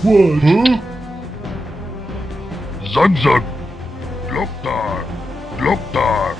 What? Huh? Hmm? Zanzan! Gloktar! Gloktar!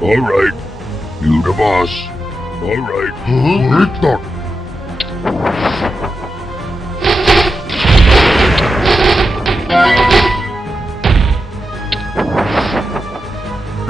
Alright. You the boss. Alright. Huh? Hmm?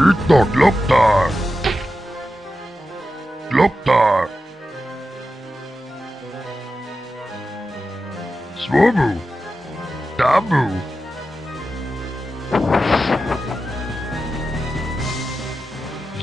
Ito Gloktar! Gloktar! Swobu! Dabu!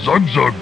Zunzun!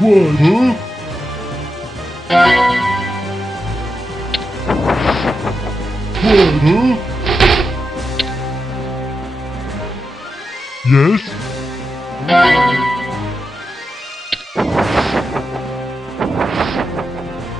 What? Huh? Yes?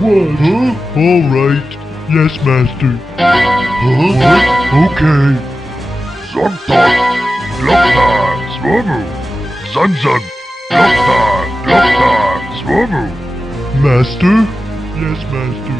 What? Huh? All right. Yes, Master. Huh? What? Okay. Zontok! Gloktar! Swobu! Zunzun! Gloktar! Gloktar! Swobu! Master? Yes, Master.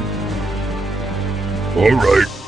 Alright. Alright,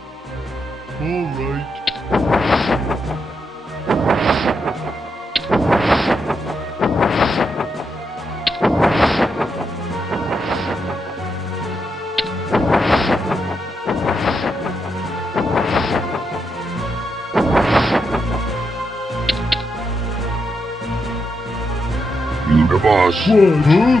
You the boss. What? Huh?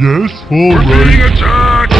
Yes? All We're being attacked!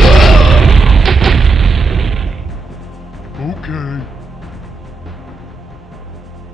Okay.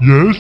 Yes?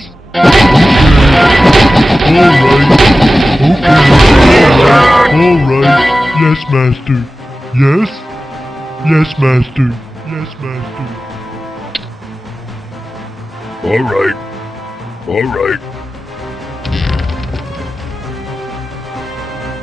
Alright. Okay. Alright. Yes, Master. Yes? Yes, Master. Yes, Master. Alright. Alright.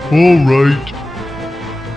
Alright.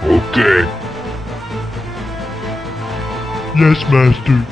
Okay. Yes, Master.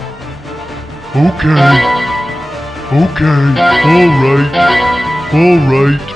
Okay. Okay. Alright. Alright.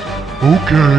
Okay.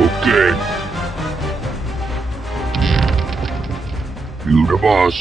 Okay. You the boss.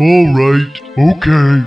Alright. Okay.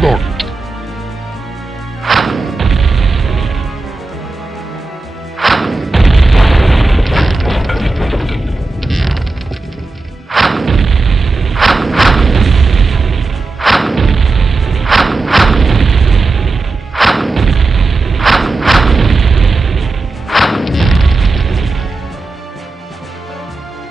Eat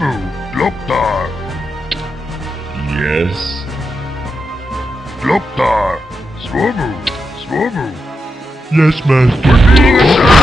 Dabu! Gloktar! Yes. Gloktar! Swobu! Swobu! Yes, Master. Being attacked!